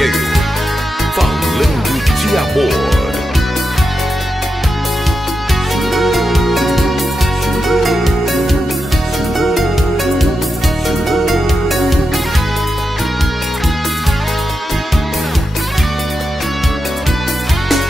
Pinheiro, falando de amor.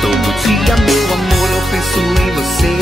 Todo dia, meu amor, eu penso em você.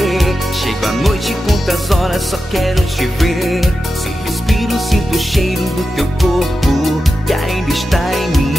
Chego à noite, quantas horas só quero te ver. Se respiro, sinto o cheiro do teu corpo que ainda está em mim.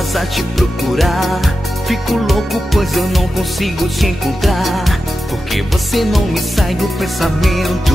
Horas a te procurar. Fico louco, pois eu não consigo te encontrar. Porque você não me sai do pensamento,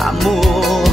amor.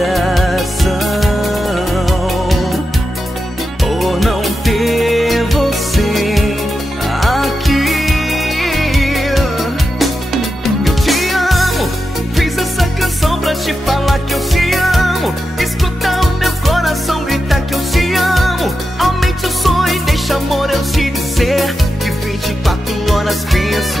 Pra te falar que eu te amo. Escuta o meu coração gritar que eu te amo. Aumente o som e deixa amor eu te dizer que 24 horas penso.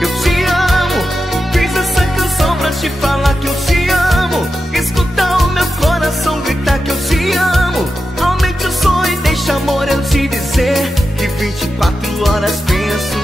Eu te amo, fiz essa canção pra te falar que eu te amo. Escuta o meu coração gritar que eu te amo. Aumente o som e deixa amor eu te dizer que 24 horas penso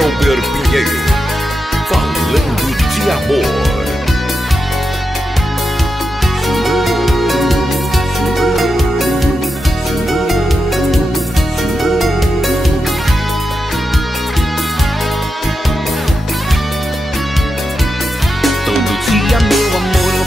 Welber Pinheiro. Falando de amor.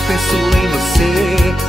Penso em você.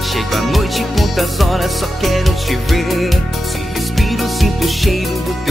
Chego à noite, quantas horas só quero te ver. Se respiro, sinto o cheiro do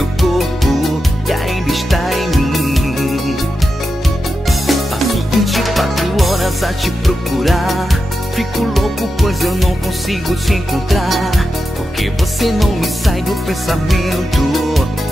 te procurar. Fico louco, pois eu não consigo te encontrar. Porque você não me sai do pensamento,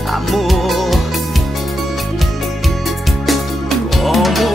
amor. Como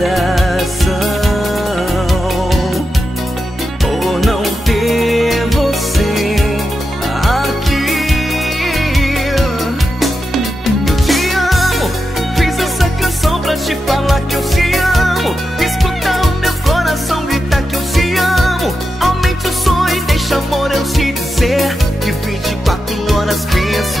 você que 24 horas penso.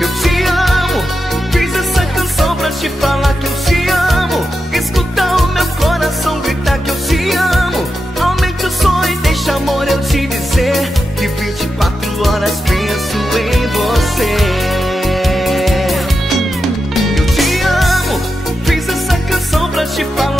Eu te amo Fiz essa canção pra te falar que eu te amo. Escutar o meu coração gritar que eu te amo. Aumente o som e deixa amor eu te dizer Que 24 horas penso em você. Eu te amo Fiz essa canção pra te falar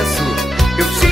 Eu sinto